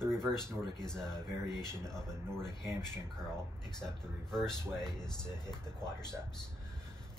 The reverse Nordic is a variation of a Nordic hamstring curl, except the reverse way is to hit the quadriceps.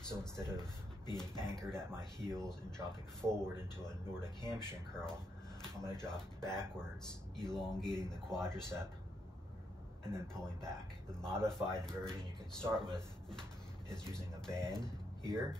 So instead of being anchored at my heels and dropping forward into a Nordic hamstring curl, I'm gonna drop backwards, elongating the quadricep, and then pulling back. The modified version you can start with is using a band here,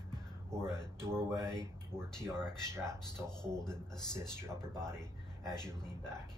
or a doorway or TRX straps to hold and assist your upper body as you lean back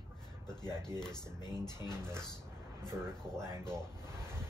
but the idea is to maintain this vertical angle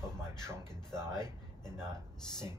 of my trunk and thigh and not sink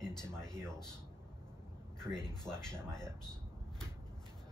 into my heels, creating flexion at my hips.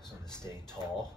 So to stay tall,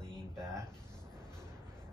lean back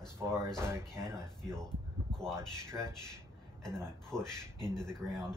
as far as I can. I feel quad stretch and then I push into the ground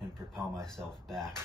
and propel myself back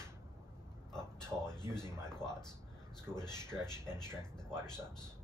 up tall using my quads. Let's go with a stretch and strengthen the quadriceps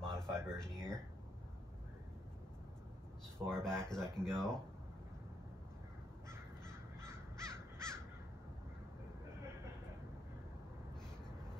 modified version here. As far back as I can go.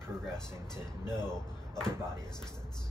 Progressing to no upper body assistance.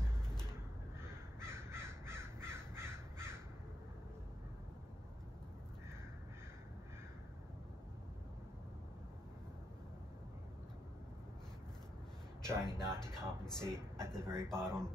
trying not to compensate at the very bottom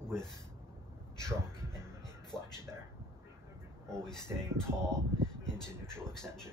with trunk and flexion there. Always staying tall into neutral extension.